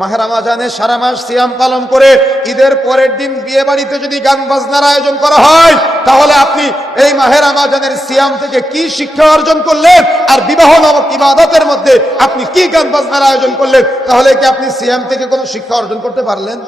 মাহের আমাজানে সারা মাস সিয়াম পালন করে ঈদের পরের দিন বিয়ে বাড়িতে যদি গান বাজনার আয়োজন করা হয়, তাহলে আপনি এই মাহের আমাজানের সিয়াম থেকে কি শিক্ষা অর্জন করলেন আর বিবাহ নামক ইবাদতের মধ্যে আপনি কি গান বাজনার আয়োজন করলেন, তাহলে কি আপনি সিয়াম থেকে কোনো শিক্ষা অর্জন করতে পারলেন?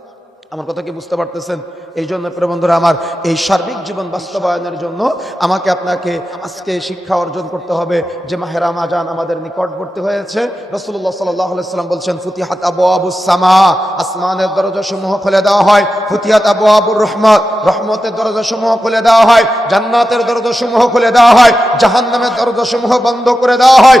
আমার কথা কি বুঝতে পারতেছেন? এই জন্য বন্ধুরা, আমার এই সার্বিক জীবন বাস্তবায়নের জন্য আমাকে আপনাকে আজকে শিক্ষা অর্জন করতে হবে যে মাহেরা মাজান আমাদের নিকটবর্তী হয়েছে। রসুল্লাহ সাল্লাম বলছেন, ফুতিহাত আবু আবু সামা আসমানের দরজা সমূহ খুলে দেওয়া হয়। ফুতিহাত আবু আবুর রহমত রহমতের দরজা সমূহ খুলে দেওয়া হয়। জান্নাতের দরজা সমূহ খুলে দেওয়া হয়। জাহান্নামের দরজা সমূহ বন্ধ করে দেওয়া হয়।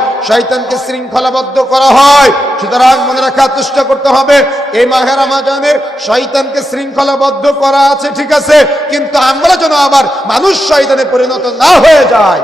শয়তানকে শৃঙ্খলাবদ্ধ করা হয়। সুতরাং মনে রাখা চেষ্টা করতে হবে, এই মাহেরা মাজানে শয়তানকে শৃঙ্খলাবদ্ধ করা আছে, ঠিক আছে? কিন্তু আমরা যেন আবার মানুষ শয়তানে পরিণত না হয়ে যায়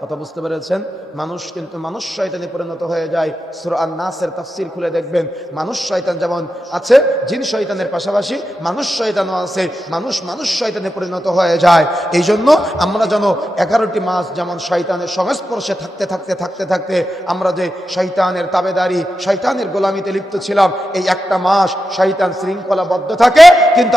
কথা বুঝতে পেরেছেন? মানুষ কিন্তু মানুষ শয়তানে পরিণত হয়ে যায়। সুরান নাসের তাফসির খুলে দেখবেন। মানুষ শয়তান যেমন আছে, জিন শয়তানের পাশাপাশি মানুষ শয়তানও আছে। মানুষ মানুষ শয়তানে পরিণত হয়ে যায়। এই জন্য আমরা যেন এগারোটি মাস যেমন শয়তানের সংস্পর্শে থাকতে থাকতে থাকতে থাকতে আমরা যে শয়তানের তাবেদারি, শয়তানের গোলামিতে লিপ্ত ছিলাম, এই একটা মাস শয়তান শৃঙ্খলাবদ্ধ থাকে। কিন্তু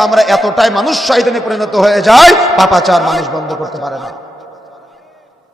আমরা এতটাই মানুষ শয়তানে পরিণত হয়ে যায় পাপাচার মানুষ বন্ধ করতে পারে না।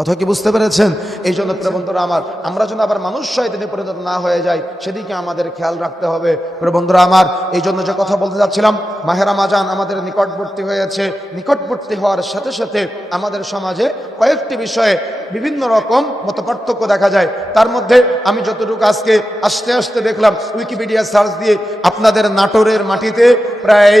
কথা কি বুঝতে পেরেছেন? এই জন্য প্রবন্ধরা আমার, আমরা যেন আবার মানুষ শয়তানে পরিণত না হয়ে যাই, সেদিকে আমাদের খেয়াল রাখতে হবে। প্রবন্ধরা আমার, এই জন্য যে কথা বলতে যাচ্ছিলাম মাহেরা মাজান আমাদের নিকটবর্তী হয়েছে। নিকটবর্তী হওয়ার সাথে সাথে আমাদের সমাজে কয়েকটি বিষয়ে বিভিন্ন রকম মত পার্থক্য দেখা যায়। তার মধ্যে আমি যতটুকু আজকে আস্তে আস্তে দেখলাম উইকিপিডিয়া সার্চ দিয়ে আপনাদের নাটোরের মাটিতে প্রায়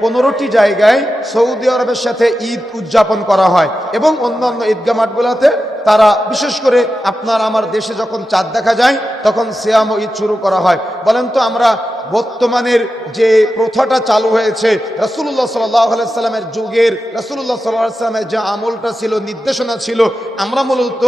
পনেরোটি জায়গায় সৌদি আরবের সাথে ঈদ উদযাপন করা হয় এবং অন্যান্য ঈদগা মাঠগুলোতে তারা, বিশেষ করে আপনার আমার দেশে যখন চাঁদ দেখা যায়, তখন সিয়াম ঈদ শুরু করা হয় বলেন তো আমরা বর্তমানের যে প্রথাটা চালু হয়েছে রসুল্লাহ সাল্লামের যুগের রসুল্লাহ সাল্লামের যে আমলটা ছিল, নির্দেশনা ছিল, আমরা মূলত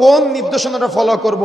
কোন নির্দেশনাটা ফলো করব।